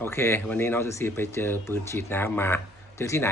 โอเค วันนี้น้องซูซีไปเจอปืนฉีดน้ำมา เจอที่ไหน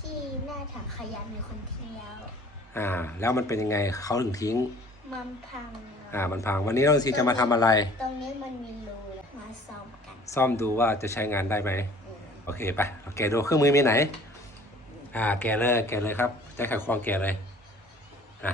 ที่หน้าถังขยะมีคนทิ้งแล้ว อ่า แล้วมันเป็นยังไงเขาถึงทิ้ง มันพังอ่า มันพัง วันนี้น้องซูซีจะมาทำอะไร ตรงนี้มันมีรูแล้วมาซ่อมกันซ่อมดูว่าจะใช้งานได้ไหม อืมโอเคไปเอาแกะดูเครื่องมือมีไหน อ่า แกะเลย แกะเลยครับใช้ไขควงแกะเลย อะ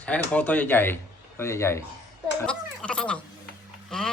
ใช้ไขควงตัวใหญ่ๆ ตัวใหญ่อ่า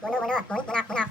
หมุนดูหมุนดูหมุนหมุนออกหมุนออก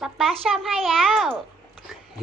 ป๊าป๊าซ่อบให้แล้ว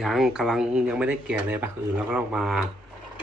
ยังกำลังยังไม่ได้แกะเลยปะอื่นเราก็ลองมา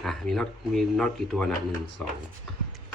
อะ มีน็อตมีน็อตกี่ตัวนะหนึ่งสอง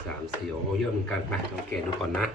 สามสี่โอ้เยอะเหมือนกันไปลองแกะดูก่อนนะ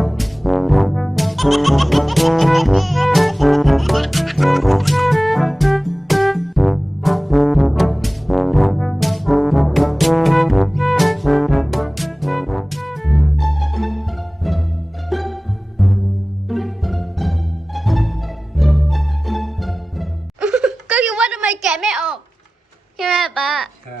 ช่ไหมป๊าใช่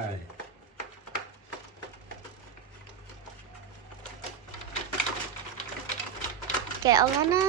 แกะออกแล้วนะ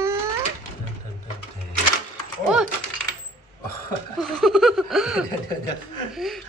โอ้ย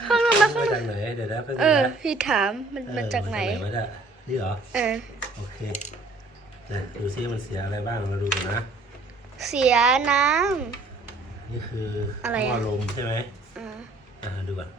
ข้างนั้นมาจากไหนเดี๋ยวนะเป็นเออพี่ถามมันมาจากไหนมาจากนี่เหรอ เออ โอเคนะดูซิมันเสียอะไรบ้างมาดูกันนะ เสียน้ นี่คืออะไรหม้อะอลมใช่ไหมำอ่า อ่าดูก่อน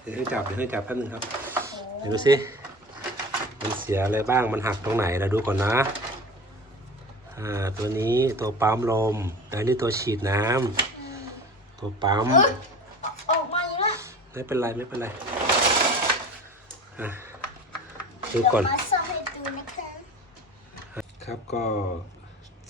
เดี๋ยวให้จับเดี๋ยวให้จับแป๊บนึงครับเดี๋ยวดูซิมันเสียอะไรบ้างมันหักตรงไหนเราดูก่อนนะอ่าตัวนี้ตัวปั๊มลมอันนี้ตัวฉีดน้ำตัวปั๊มออกมาอีกแล้วไม่เป็นไรไม่เป็นไรอะดูก่อนมาซ่อมให้ดูนะคะครับก็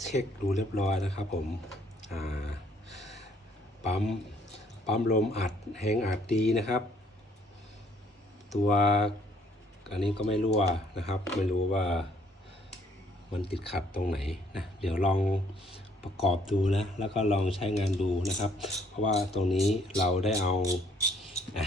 เช็คดูเรียบร้อยนะครับผมอ่าปั๊มปั๊มลมอัดแหงอัดดีนะครับ ตัวอันนี้ก็ไม่รั่วนะครับ ไม่รู้ว่ามันติดขัดตรงไหนนะเดี๋ยวลองประกอบดูนะ แล้วก็ลองใช้งานดูนะครับ เพราะว่าตรงนี้เราได้เอาอะ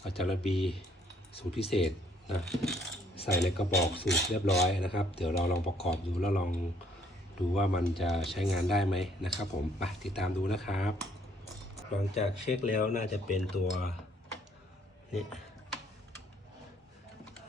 เอาจารบีสูตรพิเศษนะใส่ในกระบอกสูตรเรียบร้อยนะครับ เดี๋ยวเราลองประกอบดูแล้วลองดูว่ามันจะใช้งานได้ไหมนะครับ ผมไปติดตามดูนะครับ หลังจากเช็คแล้วน่าจะเป็นตัว นี่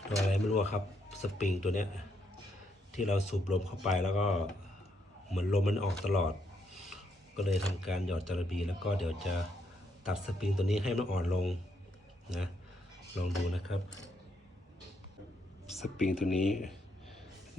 ตัวอะไรไม่รู้ครับ สปริงตัวเนี้ย ที่เราสูบลมเข้าไปแล้วก็เหมือนลมมันออกตลอด ก็เลยทำการหยอดจาระบี แล้วก็เดี๋ยวจะตัดสปริงตัวนี้ให้มันอ่อนลงนะลองดูนะครับ สปริงตัวนี้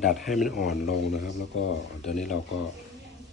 ดัดให้มันอ่อนลงนะครับ แล้วก็ตัวนี้เราก็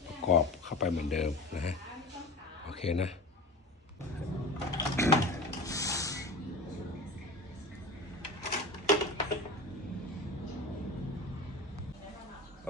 ประกอบเข้าไปเหมือนเดิมนะฮะโอเคนะ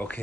โอเค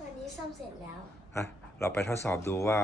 ตอนนี้ซ่อมเสร็จแล้ว ฮะ เราไปทดสอบดูว่า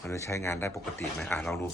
มันจะใช้งานได้ปกติไหมอะลองดู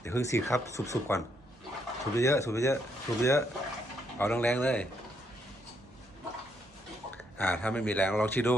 เดี๋ยวเพิ่งสีดครับสุบๆก่อนสูบเยอะๆสูบเยอะๆสูบเยอะๆเอาแรงๆเลย อ่า ถ้าไม่มีแรงลองชิดดู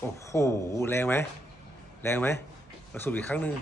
โอ้โห แรงไหม แรงไหมเราสูบอีกครั้งหนึ่ง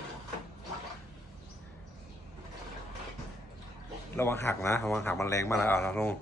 ระวังหักนะ ระวังหักมันแรงมากนะเอาเราลง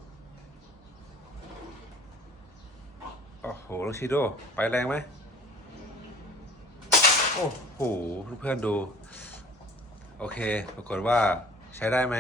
โอ้โหลองชิดดูไปแรงไหม โอ้โห เพื่อนๆดู โอเค ปรากฏว่าใช้ได้ไหม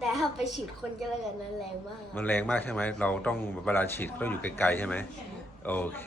แต่ถ้าไปฉีดคนจะระเกิดแรงมาก มันแรงมากใช่ไหม เราต้องเวลาฉีดต้องอยู่ไกลๆใช่ไหม โอเค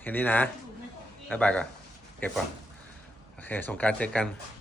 แค่นี้นะบ๊ายบายก่อนเก็บก่อน โอเคส่งกรารเจอกันบ